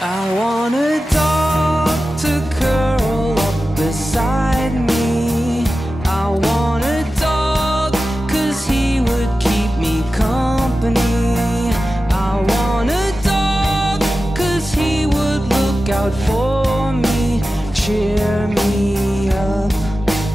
I want a dog to curl up beside me. I want a dog cause he would keep me company. I want a dog cause he would look out for me, cheer me up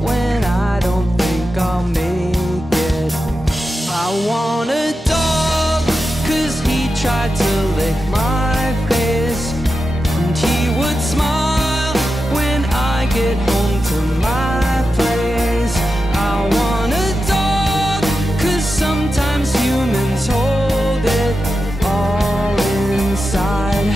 when I don't think I'll make it. I want a dog cause he tried to lick my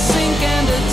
sink and a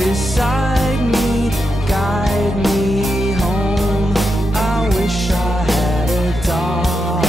beside me, guide me home. I wish I had a dog.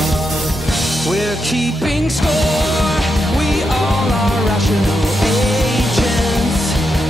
We're keeping score, we all are rational agents.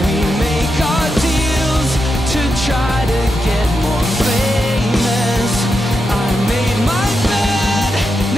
We make our deals to try to get more famous. I made my bed,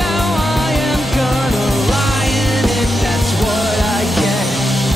now I am gonna lie in it. That's what I get.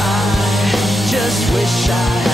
I just wish I